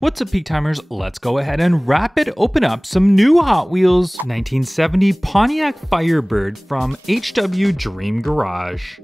What's up, Peak Timers? Let's go ahead and rapid open up some new Hot Wheels 1970 Pontiac Firebird from HW Dream Garage.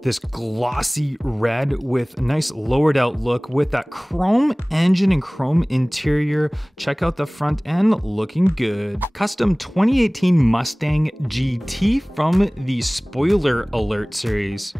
This glossy red with a nice lowered out look with that chrome engine and chrome interior. Check out the front end, looking good. Custom 2018 Mustang GT from the Spoiler Alert series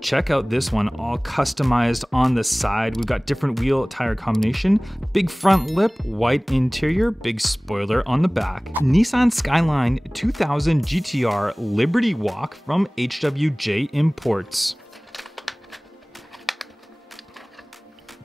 check out this one all customized on the side. We've got different wheel tire combination, big front lip, white interior, big spoiler on the back. Nissan Skyline 2000 GTR Liberty Walk from HWJ Imports.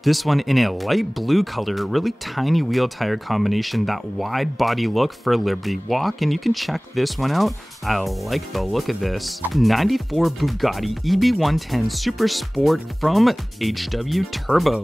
This one in a light blue color, really tiny wheel tire combination, that wide body look for Liberty Walk, and you can check this one out. I like the look of this. 94 Bugatti EB110 Super Sport from HW Turbo.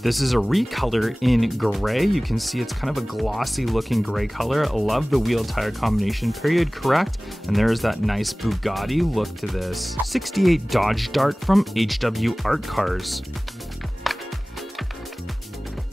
This is a recolor in gray. You can see it's kind of a glossy looking gray color. I love the wheel tire combination, period correct. And there's that nice Bugatti look to this. 68 Dodge Dart from HW Art Cars.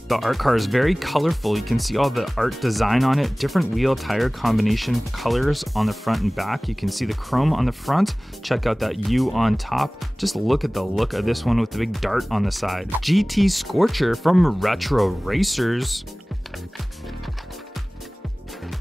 The art car is very colorful. You can see all the art design on it, different wheel tire combination colors on the front and back. You can see the chrome on the front. Check out that U on top. Just look at the look of this one with the big dart on the side. GT Scorcher from Retro Racers.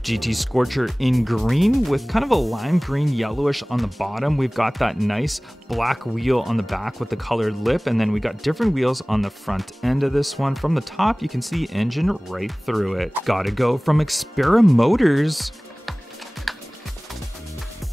GT Scorcher in green with kind of a lime green yellowish on the bottom. We've got that nice black wheel on the back with the colored lip and then we got different wheels on the front end of this one. From the top you can see engine right through it. Gotta go from Experimotors.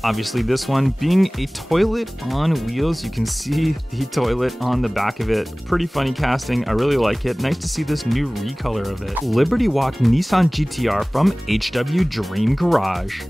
Obviously this one being a toilet on wheels, you can see the toilet on the back of it. Pretty funny casting, I really like it. Nice to see this new recolor of it. Liberty Walk Nissan GTR from HW Dream Garage.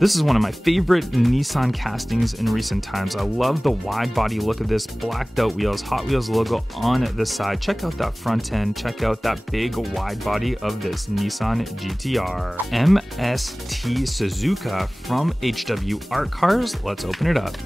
This is one of my favorite Nissan castings in recent times. I love the wide body look of this, blacked out wheels, Hot Wheels logo on the side. Check out that front end, check out that big wide body of this Nissan GTR. MST Suzuka from HW Art Cars. Let's open it up.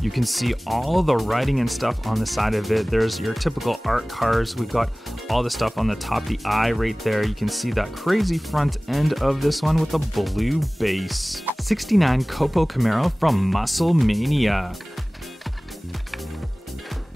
You can see all the writing and stuff on the side of it. There's your typical art cars. We've got all the stuff on the top, the eye right there. You can see that crazy front end of this one with a blue base. 69 Copo Camaro from Muscle Mania.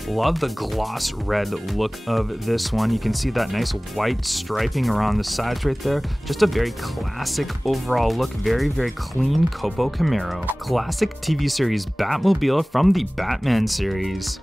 Love the gloss red look of this one. You can see that nice white striping around the sides right there. Just a very classic overall look. Very, very clean Copo Camaro. Classic TV series Batmobile from the Batman series.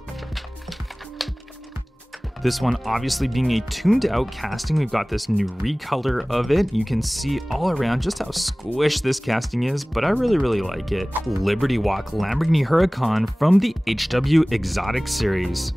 This one obviously being a tuned out casting, we've got this new recolor of it. You can see all around just how squished this casting is, but I really, really like it. Liberty Walk Lamborghini Huracan from the HW Exotic series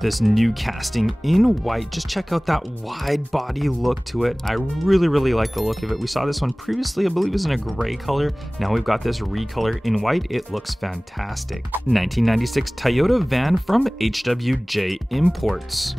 this new casting in white. Just check out that wide body look to it. I really, really like the look of it. We saw this one previously, I believe is in a gray color. Now we've got this recolor in white. It looks fantastic. 1996 Toyota van from HWJ Imports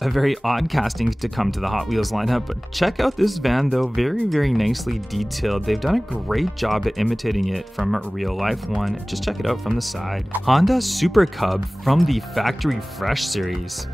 a very odd casting to come to the Hot Wheels lineup, but check out this van though, very, very nicely detailed. They've done a great job at imitating it from a real life one. Just check it out from the side. Honda Super Cub from the Factory Fresh series.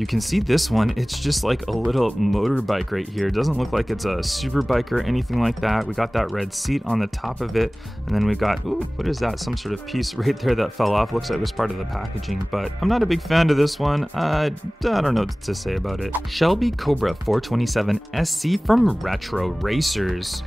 You can see this one, it's just like a little motorbike right here. It doesn't look like it's a super bike or anything like that. We got that red seat on the top of it. And then we got, ooh, what is that? Some sort of piece right there that fell off. Looks like it was part of the packaging, but I'm not a big fan of this one. Uh, I don't know what to say about it. Shelby Cobra 427 SC from Retro Racers.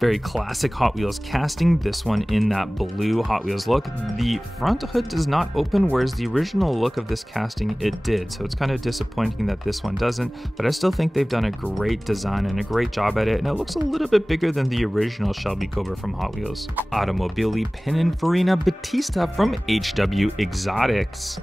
Very classic Hot Wheels casting, this one in that blue Hot Wheels look. The front hood does not open, whereas the original look of this casting, it did. So it's kind of disappointing that this one doesn't, but I still think they've done a great design and a great job at it, and it looks a little bit bigger than the original Shelby Cobra from Hot Wheels. Automobili Pininfarina Battista from HW Exotics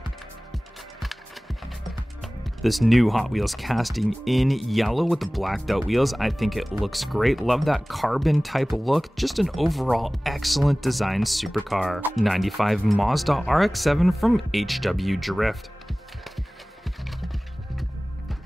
this new Hot Wheels casting in yellow with the blacked out wheels. I think it looks great. Love that carbon type look. Just an overall excellent design supercar. 95 Mazda RX-7 from HW Drift.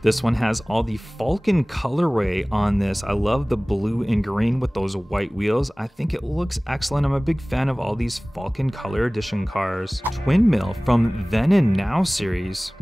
This one has all the Falcon colorway on this. I love the blue and green with those white wheels. I think it looks excellent. I'm a big fan of all these Falcon Color Edition cars. Twin Mill from Then and Now series.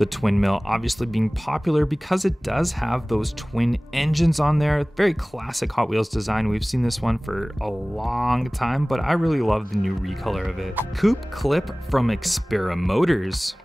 The twin mill obviously being popular because it does have those twin engines on there. Very classic Hot Wheels design. We've seen this one for a long time, but I really love the new recolor of it. Coupe Clip from Experimotors.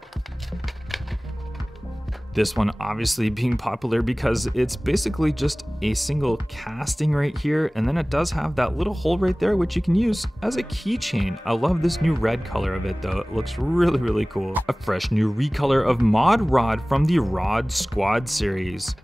This one obviously being popular because it's basically just a single casting right here and then it does have that little hole right there which you can use as a keychain. I love this new red color of it though, it looks really really cool. A fresh new recolor of Mod Rod from the Rod Squad series.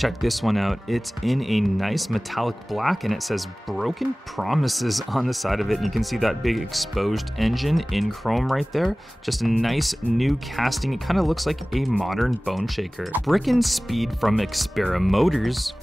Check this one out. It's in a nice metallic black and it says Broken Promises on the side of it. And you can see that big exposed engine in chrome right there. Just a nice new casting. It kind of looks like a modern bone shaker. Brick and Speed from Experimotors.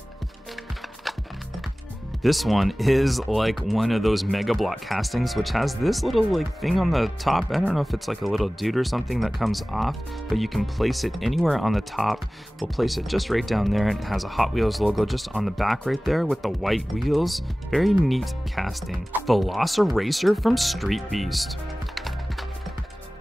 This one is like one of those mega block castings, which has this little like thing on the top. I don't know if it's like a little dude or something that comes off, but you can place it anywhere on the top. We'll place it just right down there and it has a Hot Wheels logo just on the back right there with the white wheels. Very neat casting. Velociracer from Street Beast.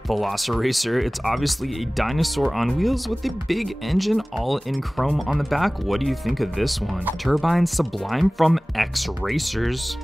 Velociracer. It's obviously a dinosaur on wheels with a big engine all in chrome on the back. What do you think of this one? Turbine Sublime from X Racers.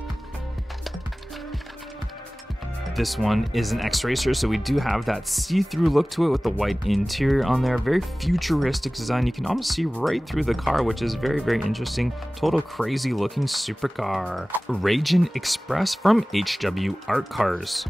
This one is an X-Racer, so we do have that see-through look to it with the white interior on there. Very futuristic design. You can almost see right through the car, which is very, very interesting. Total crazy looking supercar. Raging Express from HW Art Cars.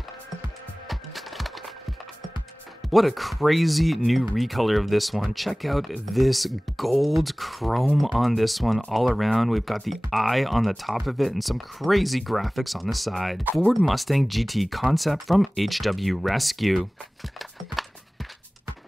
What a crazy new recolor of this one. Check out this gold chrome on this one all around. We've got the eye on the top of it and some crazy graphics on the side. Ford Mustang GT concept from HW Rescue.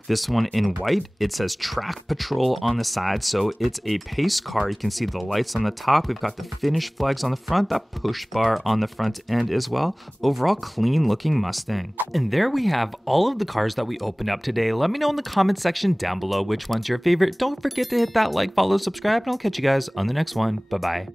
This one in white, it says track patrol on the side. So it's a pace car. You can see the lights on the top. We've got the finish flags on the front, that push bar on the front end as well. Overall clean looking Mustang. And there we have all of the cars that we opened up today. Let me know in the comment section down below which one's your favorite. Don't forget to hit that like, follow, subscribe, and I'll catch you guys on the next one. Bye-bye.